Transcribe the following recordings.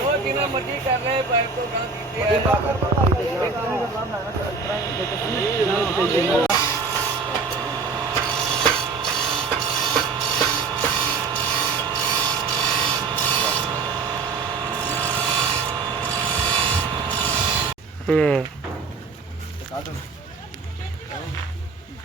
ਉਹ ਜਿੰਨਾ ਮਰਜ਼ੀ ਕਰ ਲੈ ਪੈਰ ਤੋਂ ਗਾਂ ਕੀਤੇ ਆ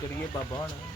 ਕਰੀਏ ਬਾਬਾ ਹੁਣ।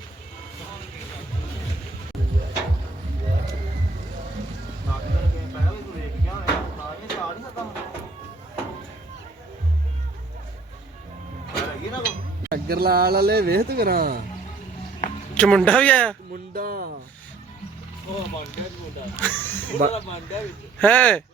ਗਰਲਾਲ ਵਾਲੇ ਵੇਖ ਤੂੰ ਕਰਾਂ। ਚਮੁੰਡਾ ਵੀ ਆਇਆ? ਮੁੰਡਾ। ਹੈ।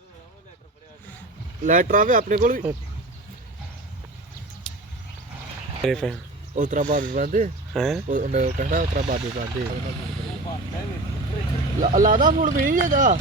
ਲੈਟਰ ਆਵੇ ਆਪਣੇ ਕੋਲ ਵੀ। ਮੇਰੇ ਪੈ ਉਤਰਾ ਬਾਬੇ ਬੰਦੇ ਹੈ? ਉਹ ਉਹ ਕਹਿੰਦਾ ਉਤਰਾ ਬਾਬੇ ਬੰਦੇ ਲਾਦਾ ਫੋਨ ਵੀ ਨਹੀਂ ਜਾ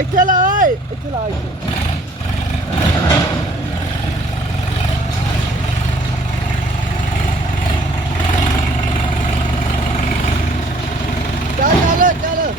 ਇੱਥੇ ਲਾ ਇੱਥੇ ਲਾ ਇੱਥੇ। ਚੱਲ ਚੱਲ ਚੱਲ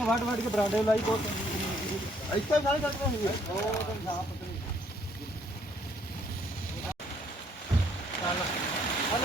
ਮੈਂ ਵਾਟ ਵਾਟ ਕੇ ਬਰਾਂਡੇ ਲਾਈ ਬਹੁਤ ਇੱਥੇ ਸਾਰੇ ਕੱਟ ਰਹੇ ਉਹ ਤਾਂ ਸਾਫ਼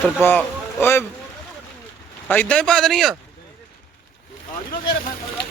ਤਰਪਾ ਓਏ ਐਦਾਂ ਹੀ ਪਾ ਦੇਣੀ ਆ ਆ ਜੀ ਨਾ ਤੇਰੇ ਫੈਸਲਾ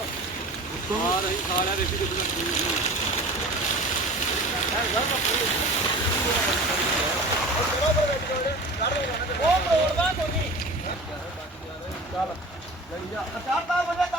ਚਾਰਤਾ ਵਜੇ ਤਾਂ ਕਿ ਤਰਾ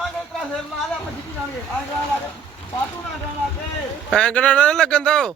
ਸਿਰ ਲਾ ਲਿਆ ਮੱਜੀ ਜਾਣਗੇ। ਆ ਜਾ ਲਾ ਦੇ ਪਾਟੂ ਨਾ ਡਾਣਾ ਤੇ ਐਂਗਣਾ ਨਾ ਲੱਗਣ ਦੋ।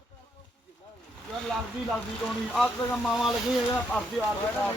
ਯਾਰ ਲੱਗਦੀ ਲੱਗਦੀ ਕੋਣੀ ਆ ਤੇ ਮਾਵਾ ਲੱਗੀ ਹੈ ਪਰਦੀ ਆ ਰਿਹਾ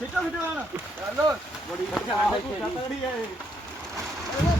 ਸਿੱਟਾ ਸਿੱਟਾ ਨਾ ਚਲੋ ਬੜੀ ਤਗੜੀ ਹੈ ਇਹ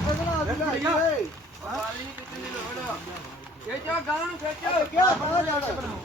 ਪਗਲਾ ਦੀ ਹੈ। ਖੇਚੋ ਗਾਂ ਨੂੰ ਖੇਚੋ ਕੀ ਪਤਾ ਜਾ ਕੇ ਬਣਾਓ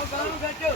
ਉਹ ਗਾਂ ਨੂੰ ਖੇਚੋ।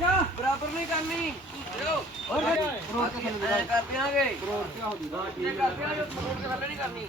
ਬਰਾਬਰ ਨਹੀਂ ਕਰਨੀ। ਚਲੋ ਐ ਕਰ ਦਿਆਂਗੇ ਇਹ ਕਰ ਦਿਆਂਗੇ ਮੋੜ ਕੇ ਥੱਲੇ ਨਹੀਂ ਕਰਨੀ।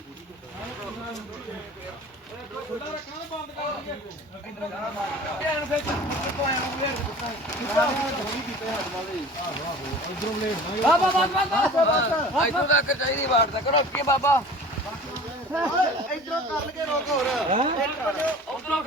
ਧਿਆਨ ਖੇਚ। ਕਿੱਥੋਂ ਆਇਆ ਉਹ ਯਾਰ ਬਾਬਾ ਬਾਬਾ ਬਾਬਾ ਇੱਥੋਂ ਤੱਕ ਚਾਹੀਦੀ ਬਾੜ ਤੱਕ। ਕਰੋ ਕੀ ਬਾਬਾ ਇਧਰੋਂ ਕਰ ਕੇ ਰੋਕ ਹੋਰ ਉਧਰੋਂ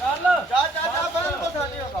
ਜਾ ਜਾ ਜਾ ਬੰਦ ਕੋ ਥਾਣੀ ਹੋਗਾ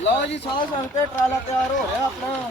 ਲਓ। ਜੀ ਸਾਹ ਸੰਗ ਤੇ ਟਰਾਲਾ ਤਿਆਰ ਹੋ ਰਿਹਾ ਆਪਣਾ।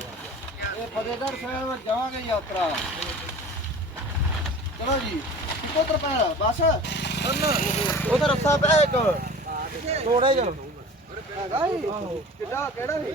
ਇਹ ਫਤਿਹਗੜ੍ਹ ਸਾਹਿਬ ਜਾਵਾਂਗੇ ਯਾਤਰਾ। ਚਲੋ ਜੀ ਕਿੱਥੋਂ ਤਰਪਾ ਬਸ। ਉਧਰ ਰੱਸਾ ਪਿਆ ਇੱਕ। ਤੋੜੇ ਜਾ। ਹੈਗਾ ਹੀ ਕਿੱਡਾ ਕਿਹੜਾ ਸੀ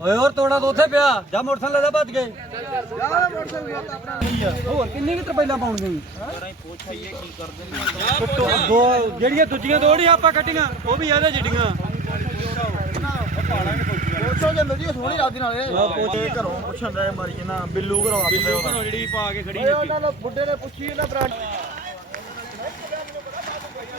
ਓਏ ਹੋਰ ਤੋੜਾ ਤਾਂ ਉੱਥੇ ਪਿਆ। ਜਾ ਮੋਟਰਸਾਈਕਲ ਲੈ ਭੱਜ ਗਏ ਯਾਰ ਮੋਟਰਸਾਈਕਲ ਮਤ ਆਪਣਾ ਹੋਰ ਕਿੰਨੀ ਕਿ ਤਰਪਾਈਲਾਂ ਪਾਉਣਗੇ ਦੋ ਜਿਹੜੀਆਂ ਦੂਜੀਆਂ ਦੋੜੀ ਆਪਾਂ ਕੱਟੀਆਂ। ਉਹ ਵੀ ਇਹਦੇ ਜਿੱਡੀਆਂ। ਮੋਟਰਸਾਈਕਲ ਜੇ ਮਿਲਦੀ ਸੋਹਣੀ ਲੱਗਦੀ ਨਾਲੇ। ਪੋਤੇ ਘਰੋਂ ਪੁੱਛਣ ਦਾ ਮਾਰੀ ਜਨਾ ਬਿੱਲੂ ਘਰੋਂ ਉਹਦਾ ਜਿਹੜੀ ਪਾ ਕੇ ਖੜੀ ਉਹਨਾਂ ਨੂੰ ਬੁੱਢੇ ਨੇ ਪੁੱਛੀ ਉਹਨਾਂ ਬ੍ਰਾਂਡ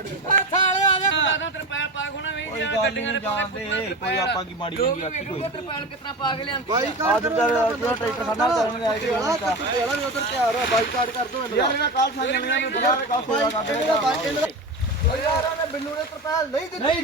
ਸਾਲੇ ਆ ਜਾ। ਬਣਾ ਤੇਰੇ ਪੈਰ ਪਾ ਖੋਣਾ ਵੀ ਜਾਂ ਗੱਡੀਆਂ ਦੇ ਪਾਵੇ ਕੋਈ ਆਪਾਂ ਕੀ ਮਾੜੀ ਹੁੰਦੀ ਆਖੀ ਕੋਈ। ਤੇਰੇ ਪੈਰ ਕਿਤਨਾ ਪਾ ਕੇ ਲਿਆਂਦੀ। ਬਾਈ ਕਾਰਡ ਕਰ ਦੋ ਟਰੈਕਟਰ ਖਾਣਾ ਕਰਨ ਆਏ ਕਿ ਉਹਨਾਂ ਤੇਰਾ ਵੀ ਉਧਰ ਤਿਆਰ ਹੋ ਬਾਈ ਕਾਰਡ ਕਰ ਦੋ ਯਾਰ ਇਹਨਾਂ ਕਾਲ ਸਾਈਆਂ ਨੇ ਮੈਂ ਬੁਲਾ ਕਾਲ ਸੇਵਾ ਕਰਦੇ ਨੇ ਬਾਈ ਇਹਨਾਂ ਦਾ ਯਾਰ ਉਹਨੇ ਬਿੱਲੂ ਨੇ ਤਰਪਾਲ ਨਹੀਂ ਦਿੱਤੀ। ਨਹੀਂ।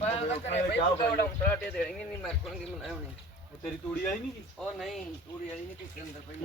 ਪੈਰ ਦਾ ਕਰੇ ਬਈ ਚੌੜਾ ਉਤਰਾਟੇ ਦੇਣੀ ਨਹੀਂ ਮੇਰੇ ਕੋਲ ਕੀ ਮਨਾਇਆ ਹੋਣੀ। ਤੇਰੀ ਤੂੜੀ ਆਈ ਨਹੀਂ ਉਹ ਨਹੀਂ ਪੂਰੀ ਵਾਲੀ ਨਹੀਂ ਟਿੱਕੇ ਅੰਦਰ ਪਈ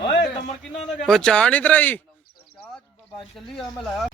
ਓਏ ਕਮਰ ਕਿੰਨਾ ਦਾ ਉਹ ਚਾਹ ਨਹੀਂ ਤਰਾਈ? ਚਾਹ ਬੰਦ ਚੱਲੀ ਆ ਮੈਂ ਲਾਇਆ।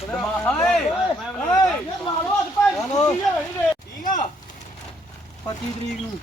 ਹਾਏ ਯਾਰ ਲਾ ਲਓ ਅੱਜ ਭਾਈ ਠੀਕ ਆ 25 ਤਰੀਕ ਨੂੰ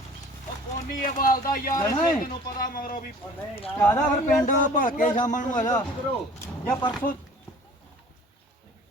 ਕੋਨੀ ਇਹ ਬਾਲਦਾ ਯਾਰ ਨਹੀਂ। ਤੈਨੂੰ ਪਤਾ ਮਗਰੋਂ ਵੀ ਆਦਾ ਫਿਰ ਪਿੰਡ ਭਾ ਕੇ ਸ਼ਾਮਾਂ ਨੂੰ ਆ ਜਾ ਜਾਂ ਪਰਸੋਂ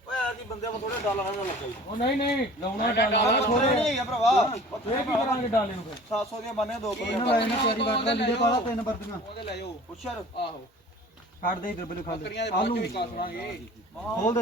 ਓਏ ਆਦੀ ਬੰਦੇ ਨੂੰ ਥੋੜੇ ਡਾਲਾ ਨਾ ਲੱਗਾ ਉਹ ਨਹੀਂ ਨਹੀਂ ਲਾਉਣਾ ਡਾਲਾ ਥੋੜੇ ਨਹੀਂ ਹੈ ਭਰਾਵਾ ਇਹ ਕੀ ਕਰਾਂਗੇ ਡਾਲੇ। ਨੂੰ ਫਿਰ 700 ਦੀਆਂ ਬੰਨੇ ਦੋ ਕਿਲੋ ਇਹਨਾਂ ਲਾਈਨ ਚਾਰੀ ਵਾਰ ਦਾ ਲੀੜੇ ਪਾਲਾ ਤਿੰਨ ਵਰਦੀਆਂ। ਉਹਦੇ ਲੈ ਜਾਓ। ਪੁੱਛਰ। ਆਹੋ। ਕੱਢ ਦੇ ਇਧਰ ਬਿਲਕੁਲ ਬੱਕਰੀਆਂ ਦੇ ਆਲੂ। ਪੌਂਚੇ ਵੀ ਕਾਸਵਾਂਗੇ ਖੋਲ ਦੇ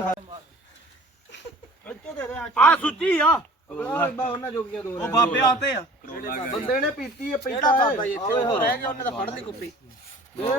ਇੱਥੋਂ ਦੇ ਦੇ ਆ ਸੁੱਚੀ ਆ। ਬਾ ਉਹਨਾਂ ਜੋਗੀਆਂ ਦੋ ਉਹ ਬਾਬੇ ਆਤੇ ਆ। ਬੰਦੇ ਨੇ ਪੀਤੀ ਹੈ ਪੀਤਾ ਕਿਹੜਾ ਬਾਬਾ ਜੀ ਇੱਥੇ? ਉਹ ਰਹਿ ਗਿਆ ਉਹਨੇ ਤਾਂ ਫੜ ਲਈ ਕੁੱਪੀ।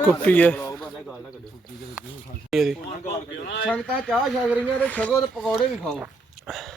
ਕੁੱਪੀ ਹੈ। ਇਹਦੀ ਸੰਗਤਾਂ ਚਾਹ ਛਕ ਰਹੀਆਂ ਤੇ ਛਕੋ ਤੇ ਪਕੌੜੇ ਵੀ ਖਾਓ।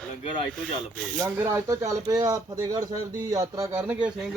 ਲੰਗਰ ਅੱਜ ਤੋਂ ਚੱਲ ਪਏ। ਲੰਗਰ ਅੱਜ ਤੋਂ ਚੱਲ ਪਏ ਆ ਫਤਿਹਗੜ੍ਹ ਸਾਹਿਬ ਦੀ ਯਾਤਰਾ ਕਰਨਗੇ ਸਿੰਘ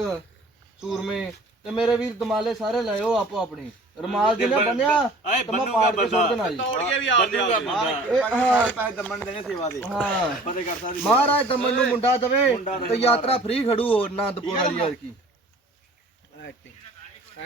ਸੂਰਮੇ। ਤੇ ਮੇਰੇ ਵੀਰ ਦਮਾਲੇ ਸਾਰੇ ਲਾਇਓ ਆਪੋ ਆਪਣੀ ਰਮਾਲ ਜਿਹਨੇ ਬੰਨਿਆ ਤੇ ਮੈਂ ਪਾੜ ਕੇ ਸੁੱਟ ਦੇਣਾ ਜੀ ਤੋੜੀਏ ਵੀ ਆਪ ਦੇ ਇਹ ਹਾਂ। ਪੈਸੇ ਦਮਣ ਦੇਣੇ ਸੇਵਾ ਦੇ। ਹਾਂ। ਫਤਿਹਗੜ੍ਹ ਸਾਹਿਬ ਦੀ ਮਹਾਰਾਜ ਦਮਨ ਨੂੰ ਮੁੰਡਾ ਦਵੇ ਤੇ ਯਾਤਰਾ ਫ੍ਰੀ ਖੜੂ ਉਹ ਆਨੰਦਪੁਰ ਵਾਲੀ ਯਾਰ ਕੀ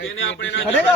ਇਹਨੇ ਆਪਣੇ ਨਾਲ ਖੜੇਗਾ?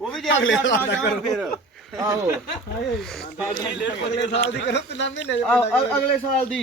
ਉਹ। ਵੀ ਜੇ ਅਗਲੇ ਸਾਲ ਦਾ ਕਰੋ। ਫਿਰ ਆਹੋ। ਅਗਲੇ ਸਾਲ ਦੀ ਕਰੋ ਤਿੰਨ ਮਹੀਨੇ ਆਹ, ਅ- ਅਗਲੇ ਸਾਲ ਦੀ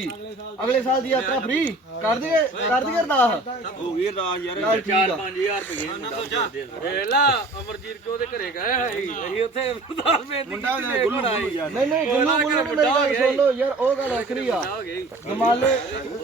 ਅਗਲੇ ਸਾਲ ਦੀ ਯਾਤਰਾ ਫ੍ਰੀ ਕਰ ਦਈਏ ਕਰ ਦਈਏ ਅਰਦਾਸ ਹੋ ਗਈ ਰਾਜ ਯਾਰ। ਚੱਲ ਠੀਕ ਆ। 5000 ਰੁਪਏ ਏ ਲਾ ਅਮਰਜੀਤ ਕੇ ਉਹਦੇ ਘਰੇ ਗਏ ਅਸੀਂ ਅਸੀਂ ਉੱਥੇ ਅਰਦਾਸ ਬੇਨਤੀ ਮੁੰਡਾ ਕੀਤੀ ਯਾਰ। ਨਹੀਂ ਨਹੀਂ ਗੁੱਲੂ ਗੁੱਲੂ ਨੂੰ ਮੇਰੀ ਗੱਲ ਸੁਣ ਲਓ ਯਾਰ ਉਹ ਗੱਲ ਵੱਖਰੀ ਆ। ਹੋ ਗਈ ਦਮਾਲੇ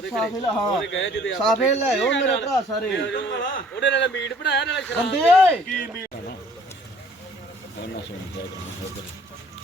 ਸਾਫੇ ਲਾ ਹਾਂ। ਸਾਫੇ ਲੈ ਆਓ ਮੇਰੇ ਭਰਾ ਸਾਰੇ। ਉਹਦੇ ਨਾਲ ਮੀਟ ਬਣਾਇਆ ਨਾਲੇ ਸ਼ਰਾਬ ਬੰਦੇ ਓਏ।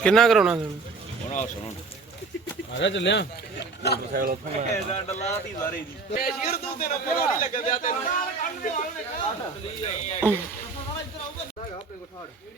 ਕਿੰਨਾ ਕਰਾਉਣਾ ਤੁਹਾਨੂੰ? ਡੱਲਾ ਦੀ ਸਾਰੇ ਦੀ ਸ਼ੇਰ ਤੂੰ ਤੇਰਾ ਪਤਾ ਨਹੀਂ ਲੱਗਣ ਦਿਆ ਤੈਨੂੰ।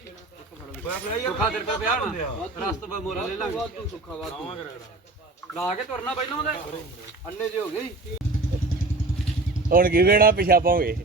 ਸੁੱਖਾ ਤੇਰੇ ਕੋਲ ਪਿਆ ਨਾ ਰਸਤ ਪਾ ਮੋਰਾ ਲੈ ਲਾਂਗੇ। ਵਾਧੂ ਸੁੱਖਾ ਵਾਧੂ। ਲਾ। ਕੇ ਤੁਰਨਾ ਪਹਿਲਾਂ ਉਹਦੇ। ਅੰਨੇ ਜੇ ਹੋ ਗਈ ਹੁਣ ਕੀ ਵੇਣਾ ਪਿਛਾ ਪਾਉਂਗੇ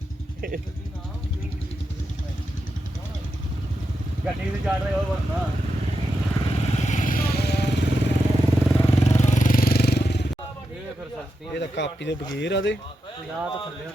ਗੱਡੀ ਤੇ ਚੜ ਰਿਹਾ ਬੰਦਾ ਇਹ ਤਾਂ ਕਾਪੀ ਦੇ ਬਗੀਰ ਆ ਦੇ। 50 ਤੋਂ ਥੱਲੇ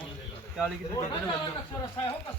40 ਕਿਤੇ ਦੇ ਦੇਣਾ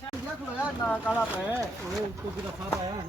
ਬੰਦਾ ਖਲੋਇਆ ਨਾ ਕਾਲਾ ਪੈ ਉਹਨੇ ਕੁਝ ਰਫਾ ਪਾਇਆ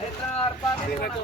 ਇਤਨਾ ਆਰ ਪਾ ਕੇ ਵਿੱਚ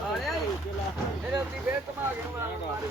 ਆ ਰਿਹਾ ਇਹਦੇ ਉੱਤੇ ਫੇਰ ਧਮਾ ਕੇ ਨੂੰ। ਮਾਰੇ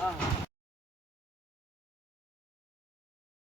ਆਹ